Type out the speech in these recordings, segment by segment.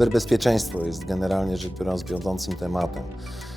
Cyberbezpieczeństwo jest generalnie rzecz biorąc wiodącym tematem.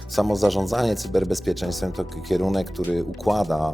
Samo zarządzanie cyberbezpieczeństwem to kierunek, który układa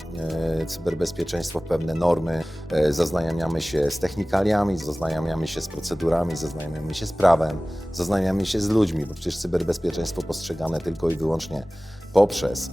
e, cyberbezpieczeństwo w pewne normy. E, zaznajamiamy się z technikaliami, zaznajamiamy się z procedurami, zaznajamiamy się z prawem, zaznajamiamy się z ludźmi, bo przecież cyberbezpieczeństwo postrzegane tylko i wyłącznie poprzez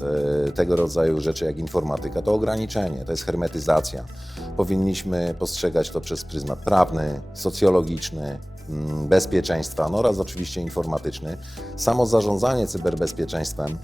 e, tego rodzaju rzeczy jak informatyka to ograniczenie, to jest hermetyzacja. Powinniśmy postrzegać to przez pryzmat prawny, socjologiczny, bezpieczeństwa, no oraz oczywiście informatyczny. Samo zarządzanie cyberbezpieczeństwem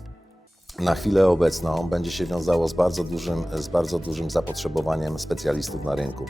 na chwilę obecną będzie się wiązało z bardzo dużym, z bardzo dużym zapotrzebowaniem specjalistów na rynku.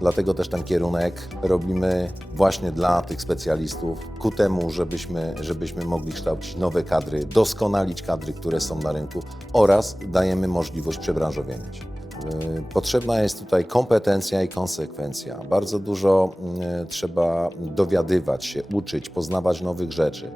Dlatego też ten kierunek robimy właśnie dla tych specjalistów, ku temu, żebyśmy, żebyśmy mogli kształcić nowe kadry, doskonalić kadry, które są na rynku oraz dajemy możliwość przebranżowienia się. Y, Potrzebna jest tutaj kompetencja i konsekwencja. Bardzo dużo y, trzeba dowiadywać się, uczyć, poznawać nowych rzeczy.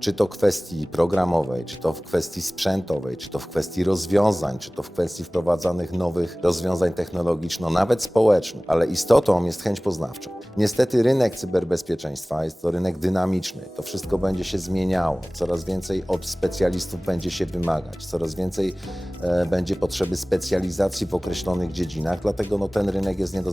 Czy to kwestii programowej, czy to w kwestii sprzętowej, czy to w kwestii rozwiązań, czy to w kwestii wprowadzanych nowych rozwiązań technologiczno, nawet społecznych, ale istotą jest chęć poznawcza. Niestety rynek cyberbezpieczeństwa jest to rynek dynamiczny. To wszystko będzie się zmieniało. Coraz więcej od specjalistów będzie się wymagać. Coraz więcej e, będzie potrzeby specjalizacji w określonych dziedzinach, dlatego no, ten rynek jest nie do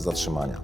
zatrzymania.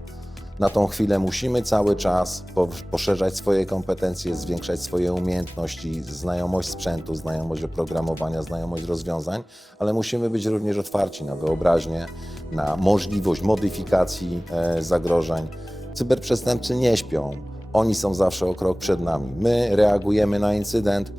Na tą chwilę musimy cały czas po- poszerzać swoje kompetencje, zwiększać swoje umiejętności, znajomość sprzętu, znajomość oprogramowania, znajomość rozwiązań, ale musimy być również otwarci na wyobraźnię, na możliwość modyfikacji e, zagrożeń. Cyberprzestępcy nie śpią. Oni są zawsze o krok przed nami. My reagujemy na incydent,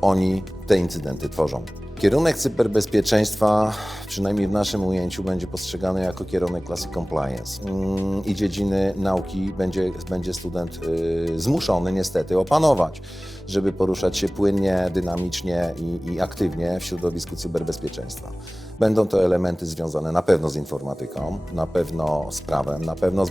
oni te incydenty tworzą. Kierunek cyberbezpieczeństwa, przynajmniej w naszym ujęciu, będzie postrzegany jako kierunek klasy compliance Mm, i dziedziny nauki będzie, będzie student y, zmuszony niestety opanować, żeby poruszać się płynnie, dynamicznie i, i aktywnie w środowisku cyberbezpieczeństwa. Będą to elementy związane na pewno z informatyką, na pewno z prawem, na pewno z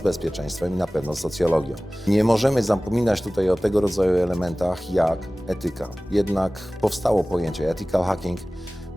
bezpieczeństwem i na pewno z socjologią. Nie możemy zapominać tutaj o tego rodzaju elementach jak etyka. Jednak powstało pojęcie ethical hacking.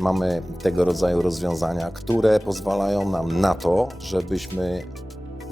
Mamy tego rodzaju rozwiązania, które pozwalają nam na to, żebyśmy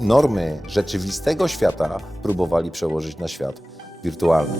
normy rzeczywistego świata próbowali przełożyć na świat wirtualny.